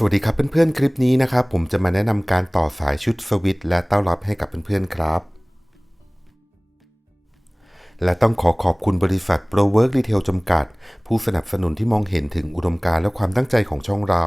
สวัสดีครับเพื่อนๆ คลิปนี้นะครับผมจะมาแนะนำการต่อสายชุดสวิตช์และเต้ารับให้กับเพื่อนๆครับ และต้องขอขอบคุณบริษัท Pro Work Retail จำกัด ผู้สนับสนุนที่มองเห็นถึงอุดมการณ์และความตั้งใจของช่องเรา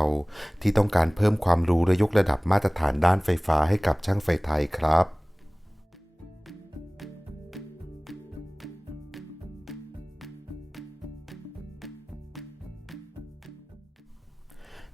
ที่ต้องการเพิ่มความรู้และยกระดับมาตรฐานด้านไฟฟ้าให้กับช่างไฟไทยครับ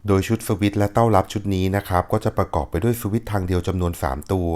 โดยชุดสวิตและเต้ารับชุดนี้นะครับ ก็จะประกอบไปด้วยสวิตทางเดียวจำนวน 3 ตัว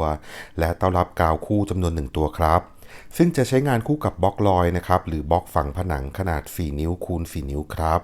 และเต้ารับกาวคู่จำนวน 1 ตัวครับซึ่งจะใช้งานคู่กับบล็อกลอยนะครับ หรือบล็อกฝังผนังขนาด 4 นิ้วคูณ 4 นิ้วครับ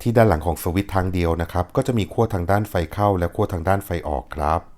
ที่ด้านหลังของสวิตทางเดียวนะครับ ก็จะมีขั้วทางด้านไฟเข้าและขั้วทางด้านไฟออกครับ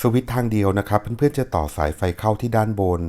สวิตช์ทางเดียวนะครับ เพื่อนๆจะต่อสายไฟเข้าที่ด้านบน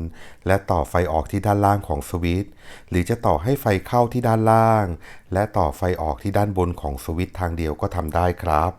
และต่อไฟออกที่ด้านล่างของสวิตช์หรือจะต่อให้ไฟเข้าที่ด้านล่าง และต่อไฟออกที่ด้านบนของสวิตช์ทางเดียวก็ทำได้ครับ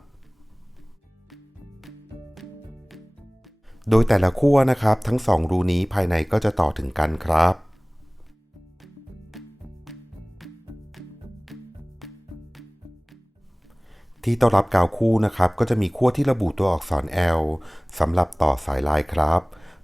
โดยแต่ละขั้วนะครับ ทั้งสองรูนี้ภายในก็จะต่อถึงกันครับ ที่ต้อนรับกาวคู่นะครับ ก็จะมีขั้วที่ระบุตัวอักษร L สำหรับต่อสายลายครับ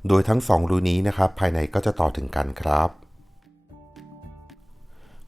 โดยทั้ง 2 รูนี้นะครับ ภายในก็จะต่อถึงกันครับ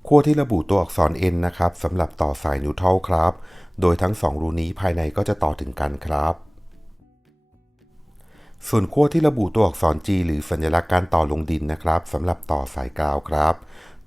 ขั้วที่ระบุตัวอักษร N นะครับสำหรับต่อสายนิวทรัลครับ โดยทั้ง 2 รูนี้ภายในก็จะต่อถึงกันครับ ส่วนขั้วที่ระบุตัวอักษร G หรือสัญลักษณ์การต่อลงดินนะครับสำหรับต่อสายกาวครับ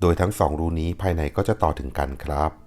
โดยทั้ง 2 รูนี้ภายในก็จะต่อถึงกันครับ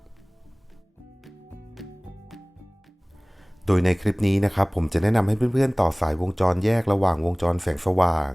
โดยในคลิปนี้นะครับผมจะแนะนำให้เพื่อนๆ ต่อสายวงจรแยกระหว่างวงจรแสงสว่าง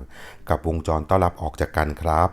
กับวงจรต้อนรับออกจากกันครับ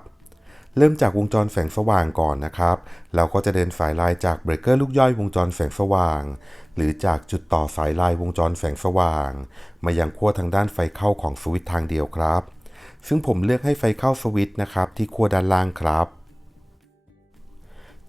เริ่มจากวงจรแสงสว่างก่อนนะครับ เราก็จะเดินสายลายจากเบรกเกอร์ลูกย่อยวงจรแสงสว่าง หรือจากจุดต่อสายลายวงจรแสงสว่าง มายังขั้วทางด้านไฟเข้าของสวิตช์ทางเดียวครับ ซึ่งผมเลือกให้ไฟเข้าสวิตช์นะครับที่ขั้วด้านล่างครับ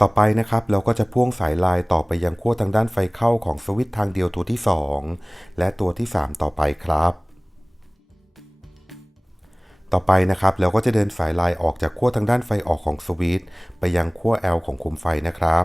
ต่อไปนะครับเราก็จะพ่วงสายลายต่อไปยังขั้วทางด้านไฟเข้าของสวิตช์ทางเดียวตัวที่ 2 และตัวที่ 3 ต่อไปครับ ต่อไปนะครับเราก็จะเดินสายลายออกจากขั้วทางด้านไฟออกของสวิตช์ไปยังขั้ว L ของโคมไฟนะครับ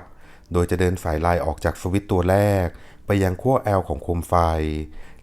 โดยจะเดินสายลายออกจากสวิตช์ตัวแรก ไปยังขั้ว L ของโคมไฟ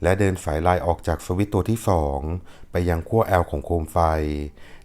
และเดินสายลายออกจากสวิตตัวที่ 2 ไปยังขั้ว L ของโคมไฟ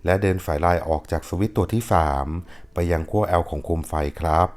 และเดินสายลายออกจากสวิตตัวที่ 3 ไปยังขั้ว L ของโคมไฟครับ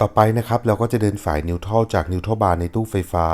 ต่อไปนะครับเราก็จะเดินสายนิวทรัลจากนิวทรัลบาร์ในตู้ไฟฟ้า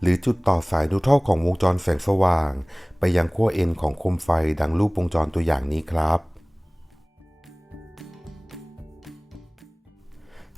หรือจุดต่อสายนิวทรัลของวงจรแสงสว่าง ไปยังขั้ว N ของโคมไฟดังรูปวงจรตัวอย่างนี้ครับ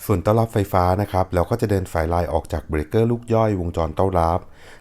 ส่วนเต้อนรับไฟฟ้านะครับเราก็จะเดินสายลายออกจากเบรกเกอร์ลูกย่อยวงจรเต้อนรับ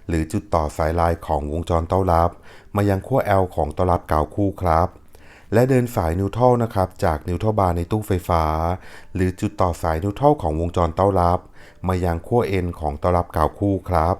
หรือจุดต่อสายลายของวงจรเต้อนรับ มายังขั้ว L ของเต้อนรับกาวคู่ครับ และเดินสายนิวทรัลนะครับจากนิวทรัลบาร์ในตู้ไฟฟ้า หรือจุดต่อสายนิวทรัลของวงจรเต้อนรับ มายังขั้ว N ของเต้อนรับกาวคู่ครับ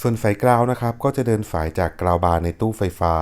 ส่วนสายกราวนะครับก็จะเดินสายจากกราวบาร์ในตู้ไฟฟ้า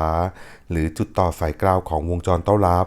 หรือจุดต่อสายกราวของวงจรเต้อนรับ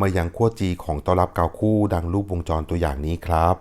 มายังขั้ว G ของต้อรับกาวคู่ดังรูปวงจรตัวอย่างนี้ครับ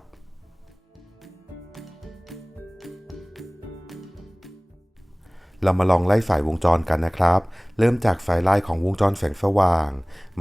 เรามาลองไล่สายวงจรกันนะครับ เริ่มจากสายไลายของวงจรแสงสว่าง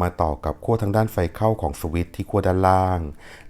มาต่อกับขั้วทางด้านไฟเข้าของสวิตช์ที่ขั้วด้านล่าง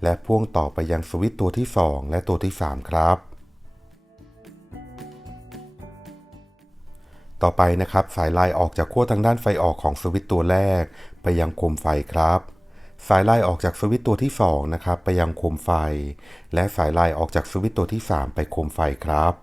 และพ่วงต่อไปยังสวิตช์ตัวที่ 2 และตัวที่ 3 ครับ ต่อไปนะครับสายไลายออกจากขั้วทางด้านไฟออกของสวิตช์ตัวแรก ไปยังโคมไฟครับ สายลายออกจากสวิตตัวที่ 2 นะครับ ไปยังโคมไฟ และสายลายออกจากสวิตตัวที่ 3 ไปโคมไฟครับ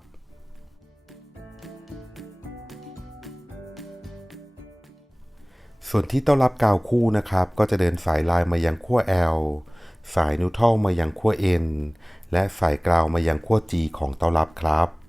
ส่วนที่ต้อนรับกาวคู่นะครับ ก็จะเดินสายลายมายังขั้ว L สายนิวทรัลมายังขั้ว N และสายกราวมายังขั้ว G ของต้อนรับครับ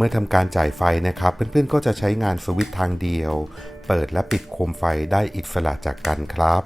เมื่อทำการจ่ายไฟนะครับ เพื่อนๆก็จะใช้งานสวิตช์ทางเดียว เปิดและปิดโคมไฟได้อิสระจากกันครับ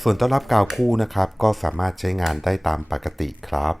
ส่วนต้อรับกาวคู่นะครับ ก็สามารถใช้งานได้ตามปกติครับ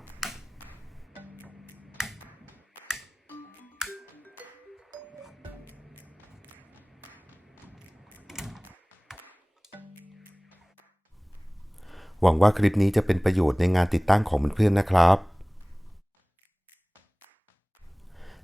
หวังว่าคลิปนี้จะเป็นประโยชน์ในงานติดตั้งของเพื่อนๆนะครับ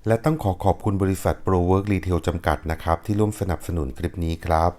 และต้องขอขอบคุณบริษัท Pro Work Retail จำกัดนะครับ ที่ร่วมสนับสนุนคลิปนี้ครับ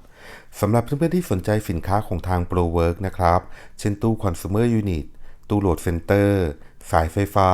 สำหรับเพื่อนๆที่สนใจสินค้าของทาง Pro Work นะครับ เช่นตู้ Consumer Unit ตู้โหลดเซ็นเตอร์ สายไฟฟ้า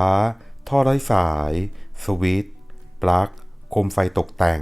ท่อไร้สาย สวิตช์ปลั๊กโคมไฟตกแต่ง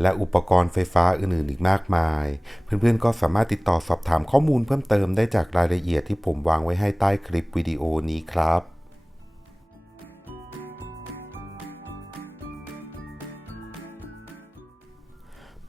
และอุปกรณ์ไฟฟ้าอื่นๆอีกมากมาย เพื่อนๆก็สามารถติดต่อสอบถามข้อมูลเพิ่มเติมได้จากรายละเอียดที่ผมวางไว้ให้ใต้คลิปวิดีโอนี้ครับ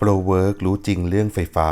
Pro Work รู้จริงเรื่องไฟฟ้า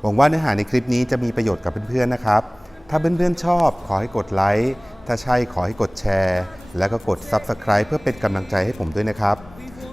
หวังว่าเนื้อหาในคลิปนี้จะมีประโยชน์กับเพื่อนๆนะครับ ถ้าเพื่อนๆชอบขอให้กดไลค์ ถ้าใช่ขอให้กดแชร์ แล้วก็กด Subscribe เพื่อเป็นกำลังใจให้ผมด้วยนะครับ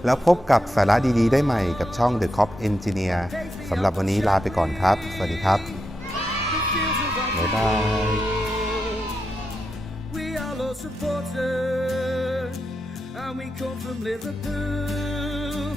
แล้วพบกับสาระดีๆ ได้ใหม่กับช่อง The Cop Engineer สำหรับวันนี้ลาไปก่อนครับ สวัสดีครับ บ๊ายบาย Liverpool supporter, and we come from Liverpool.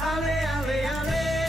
Alley, alley, alley.